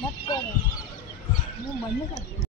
મત કરો હું બંધ કરી